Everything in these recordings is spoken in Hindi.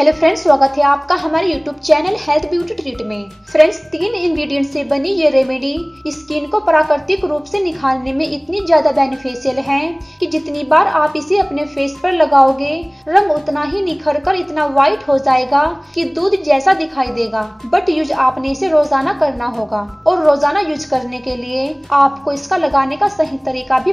हेलो फ्रेंड्स स्वागत है आपका हमारे YouTube channel health beauty treat में। फ्रेंड्स तीन इंग्रेडिएंट से बनी ये रेमेडी स्किन को प्राकृतिक रूप से निखारने में इतनी ज़्यादा बेनिफिशियल है कि जितनी बार आप इसे अपने फेस पर लगाओगे, रंग उतना ही निखर कर इतना व्हाइट हो जाएगा कि दूध जैसा दिखाई देगा। बट यूज़ आपने इसे रोज़ाना करना होगा और रोज़ाना यूज़ करने के लिए आपको इसका लगाने का सही तरीका भी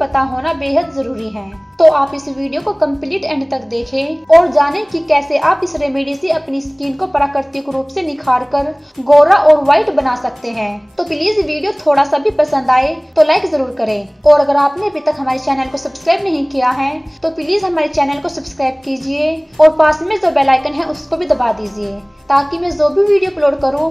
पता होना बेहद ज़रूरी है। तो आप इस वीडियो को कंप्लीट एंड तक देखें और जानें कि कैसे आप इस रेमेडी से अपनी स्किन को प्राकृतिक रूप से निखार कर गोरा और व्हाइट बना सकते हैं। तो प्लीज़ वीडियो थोड़ा सा भी पसंद आए तो लाइक ज़रूर करें। और अगर आपने अभी तक हमारे चैनल को सब्सक्राइब नहीं किया है तो प्लीज़ हमारे चैनल को सब्सक्राइब कीजिए और पास में जो बेलाइकन है, उसको भी दबा दीजिए, ताकि मैं जो भी वीडियो अपलोड करूँ,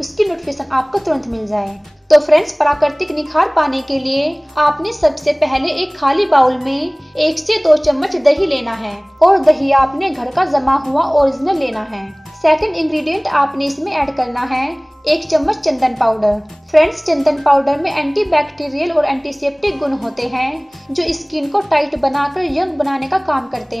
उसकी नोटिफिकेशन आपको तुरंत मिल जाए। तो फ्रेंड्स, प्राकृतिक निखार पाने के लिए आपने सबसे पहले एक खाली बाउल में एक से दो चम्मच दही लेना है और दही आपने घर का जमा हुआ ओरिजिनल लेना है। सेकंड इंग्रेडिएंट आपने इसमें ऐड करना है, एक चम्मच चंदन पाउडर फ्रेंड्स चंदन पाउडर में एंटीबैक्टीरियल और एंटीसेप्टिक गुण होते हैं, जो स्किन को टाइट बनाकर यंग बनाने का काम करते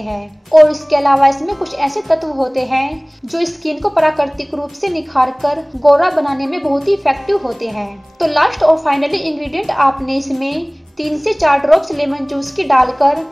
हैं। और इसके अलावा इसमें कुछ ऐसे तत्व होते हैं, जो स्किन को प्राकृतिक रूप से निखार कर गोरा बनाने में बहुत ही इफ़ेक्टिव होते हैं। तो लास्ट और फाइनली इंग्रेडिएंट आपने इसमें तीन से चार ड्रॉप्स लेमन जूस की डालकर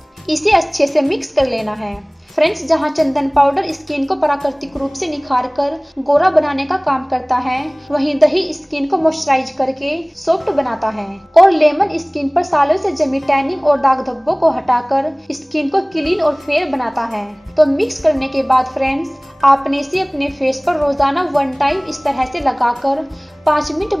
इसे अच्छे से मिक्स कर लेना है। फ्रेंड्स, जहाँ चंदन पाउडर स्किन को प्राकृतिक रूप से निखार कर गोरा बनाने का काम करता है, वहीं दही स्किन को मॉइस्चराइज करके सॉफ्ट बनाता है और लेमन स्किन पर सालों से जमी टैनिंग और दाग धब्बों को हटाकर स्किन को क्लीन और फेयर बनाता है। तो मिक्स करने के बाद फ्रेंड्स, आपने इसे अपने फेस पर रोज़ाना वन टाइम इस तरह से लगाकर पाँच मिनट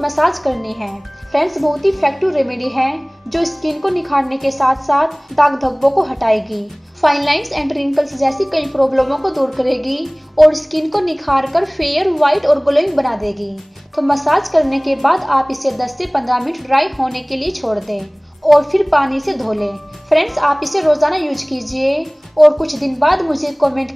मसाज करनी है। फ्रेंड्स, बहुत ही इफ़ेक्टिव रेमेडी है, जो स्किन को निखारने के साथ साथ दाग धब्बों को हटाएगी। फाइन लाइंस एंड रिंकल्स जैसी कई प्रॉब्लमों को दूर करेगी और स्किन को निखार कर फेयर व्हाइट और ग्लोइंग बना देगी। तो मसाज करने के बाद आप इसे 10 से 15 मिनट ड्राई होने के लिए छोड़ दें और फिर पानी से धो लें। फ्रेंड्स आप इसे रोज़ाना यूज़ कीजिए और कुछ दिन बाद मुझे कमेंट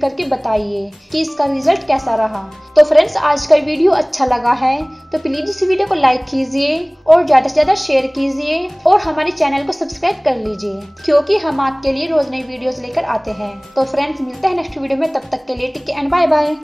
करके बताइए कि इसका रिज़ल्ट कैसा रहा। तो फ्रेंड्स आज का वीडियो अच्छा लगा है तो प्लीज़ इस वीडियो को लाइक कीजिए और ज़्यादा से ज़्यादा शेयर कीजिए और हमारे चैनल को सब्सक्राइब कर लीजिए, क्योंकि हम आपके लिए रोज नई वीडियोस लेकर आते हैं। तो फ्रेंड्स मिलते हैं नेक्स्ट वीडियो में, तब तक के लिए टिक एंड बाय बाय